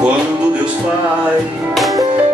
Quando Deus Pai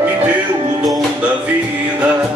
me deu o dom da vida,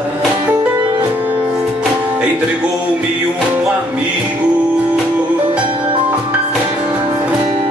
entregou-me um amigo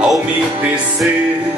ao me tecer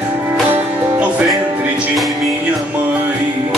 no ventre de minha mãe.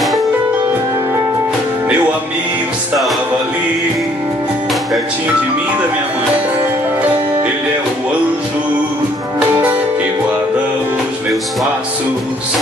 Meu amigo estava ali, pertinho de mim da minha mãe. Passos,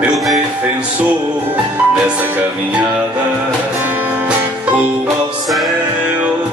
meu defensor nessa caminhada. Rumo ao céu,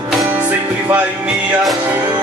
sempre vai me ajudar.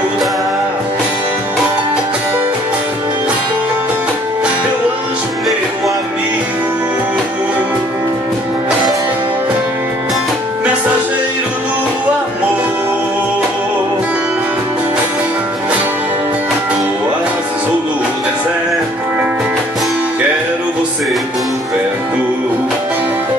Você por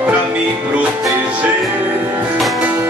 pra me proteger,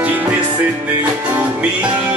de interceder por mim,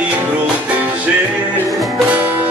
me proteger,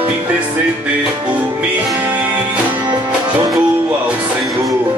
interceder por mim, junto ao Senhor.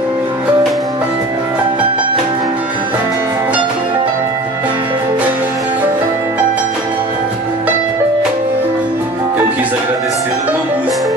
Eu quis agradecer uma música.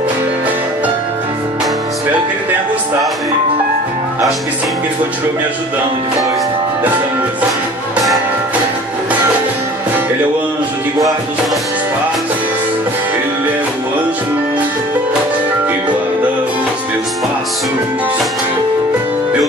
Espero que ele tenha gostado e acho que sim, porque ele continuou me ajudando depois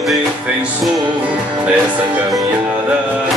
defensor nessa caminhada.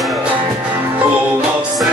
Rumo ao céu,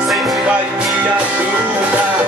sempre vai me ajudar.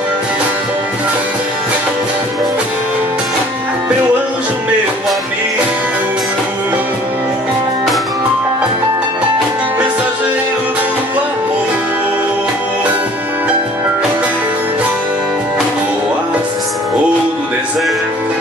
Meu anjo, meu amigo, mensageiro do amor. Oásis ou no deserto,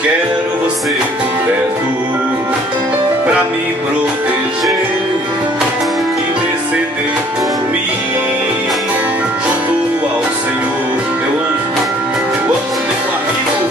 quero você pra me proteger, interceder por mim, junto ao Senhor, meu anjo, meu anjo, meu amigo.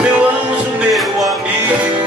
Meu anjo, meu amigo,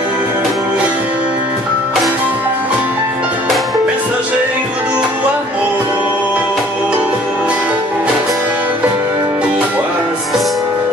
mensageiro do amor. Oásis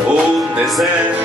ou deserto,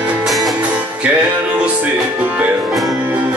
quero você por perto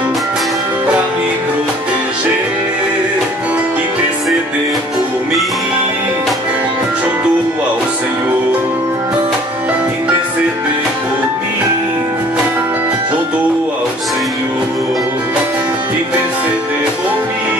ser devolvido.